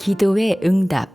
기도의 응답.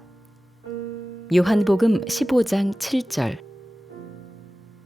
요한복음 15장 7절.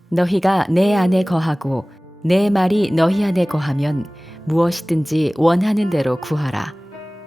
너희가 내 안에 거하고 내 말이 너희 안에 거하면 무엇이든지 원하는 대로 구하라.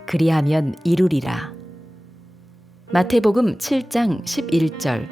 그리하면 이루리라. 마태복음 7장 11절.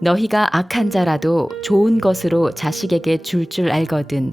너희가 악한 자라도 좋은 것으로 자식에게 줄줄 알거든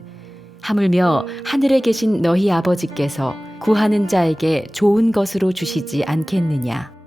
하물며 하늘에 계신 너희 아버지께서 구하는 자에게 좋은 것으로 주시지 않겠느냐.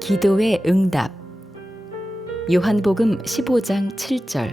기도의 응답 요한복음 15장 7절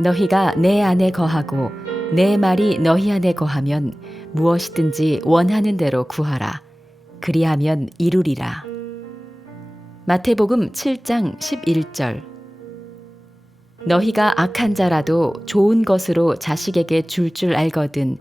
너희가 내 안에 거하고 내 말이 너희 안에 거하면 무엇이든지 원하는 대로 구하라. 그리하면 이루리라. 마태복음 7장 11절 너희가 악한 자라도 좋은 것으로 자식에게 줄줄 알거든.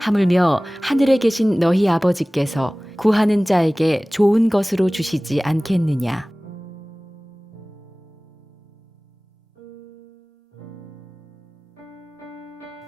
하물며 하늘에 계신 너희 아버지께서 구하는 자에게 좋은 것으로 주시지 않겠느냐.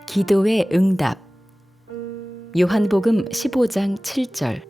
기도의 응답. 요한복음 15장 7절.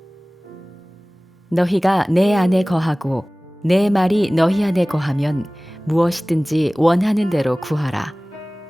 너희가 내 안에 거하고 내 말이 너희 안에 거하면 무엇이든지 원하는 대로 구하라.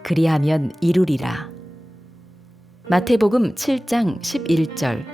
그리하면 이루리라. 마태복음 7장 11절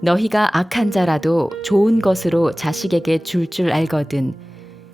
너희가 악한 자라도 좋은 것으로 자식에게 줄줄 알거든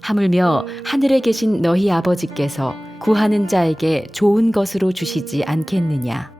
하물며 하늘에 계신 너희 아버지께서 구하는 자에게 좋은 것으로 주시지 않겠느냐.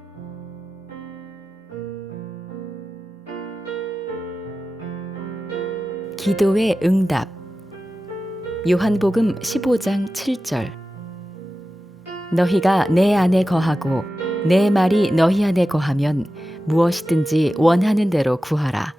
기도의 응답. 요한복음 15장 7절. 너희가 내 안에 거하고 내 말이 너희 안에 거하면 무엇이든지 원하는 대로 구하라.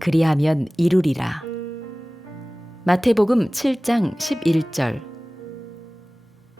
그리하면 이루리라. 마태복음 7장 11절.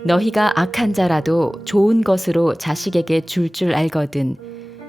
너희가 악한 자라도 좋은 것으로 자식에게 줄줄 알거든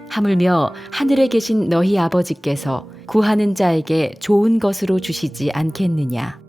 하물며 하늘에 계신 너희 아버지께서 구하는 자에게 좋은 것으로 주시지 않겠느냐.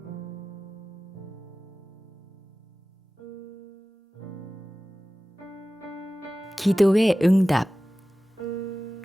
기도의 응답.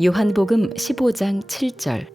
요한복음 15장 7절.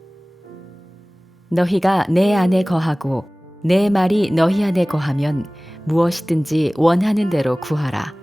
너희가 내 안에 거하고 내 말이 너희 안에 거하면 무엇이든지 원하는 대로 구하라.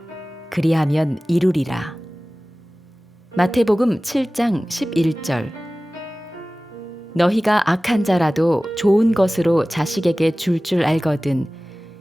그리하면 이루리라. 마태복음 7장 11절 너희가 악한 자라도 좋은 것으로 자식에게 줄줄 알거든.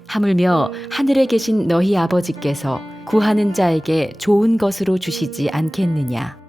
하물며 하늘에 계신 너희 아버지께서 구하는 자에게 좋은 것으로 주시지 않겠느냐.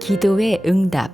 기도의 응답.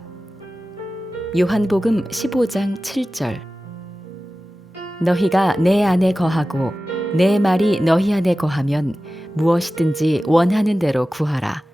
요한복음 15장 7절. 너희가 내 안에 거하고 내 말이 너희 안에 거하면 무엇이든지 원하는 대로 구하라.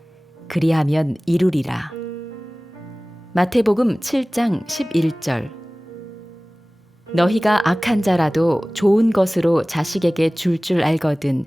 그리하면 이루리라. 마태복음 7장 11절 너희가 악한 자라도 좋은 것으로 자식에게 줄줄 알거든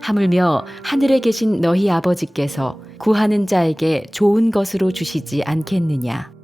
하물며 하늘에 계신 너희 아버지께서 구하는 자에게 좋은 것으로 주시지 않겠느냐.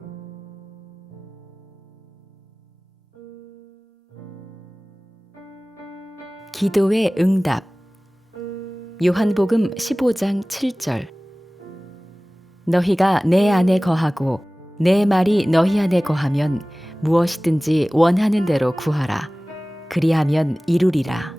기도의 응답 요한복음 15장 7절 너희가 내 안에 거하고 내 말이 너희 안에 거하면 무엇이든지 원하는 대로 구하라. 그리하면 이루리라.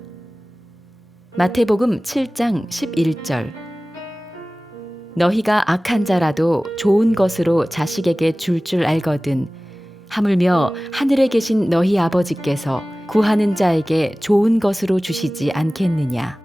마태복음 7장 11절 너희가 악한 자라도 좋은 것으로 자식에게 줄줄 알거든 하물며 하늘에 계신 너희 아버지께서 구하는 자에게 좋은 것으로 주시지 않겠느냐.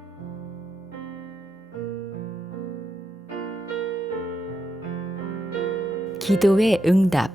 기도의 응답.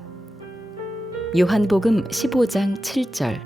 요한복음 15장 7절.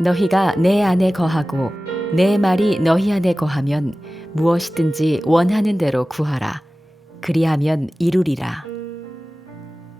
너희가 내 안에 거하고 내 말이 너희 안에 거하면 무엇이든지 원하는 대로 구하라. 그리하면 이루리라.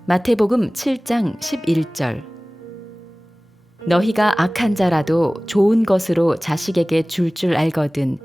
마태복음 7장 11절 너희가 악한 자라도 좋은 것으로 자식에게 줄줄 알거든.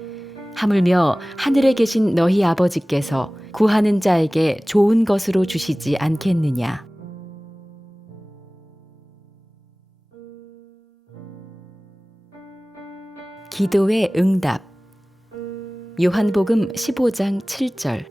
하물며 하늘에 계신 너희 아버지께서 구하는 자에게 좋은 것으로 주시지 않겠느냐. 기도의 응답. 요한복음 15장 7절.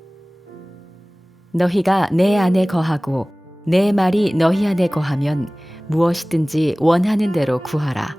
너희가 내 안에 거하고 내 말이 너희 안에 거하면 무엇이든지 원하는 대로 구하라.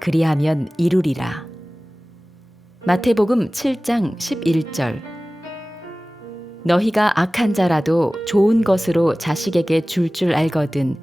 그리하면 이루리라. 마태복음 7장 11절. 너희가 악한 자라도 좋은 것으로 자식에게 줄줄 알거든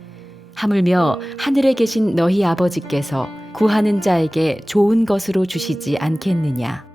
하물며 하늘에 계신 너희 아버지께서 구하는 자에게 좋은 것으로 주시지 않겠느냐.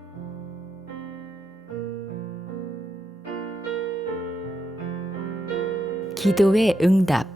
기도의 응답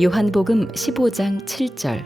요한복음 15장 7절.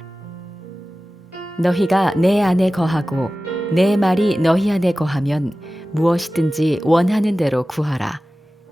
너희가 내 안에 거하고 내 말이 너희 안에 거하면 무엇이든지 원하는 대로 구하라.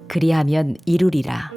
그리하면 이루리라.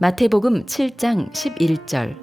마태복음 7장 11절.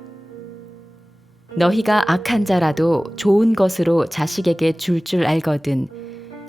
너희가 악한 자라도 좋은 것으로 자식에게 줄줄 알거든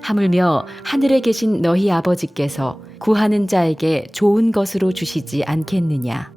하물며 하늘에 계신 너희 아버지께서 구하는 자에게 좋은 것으로 주시지 않겠느냐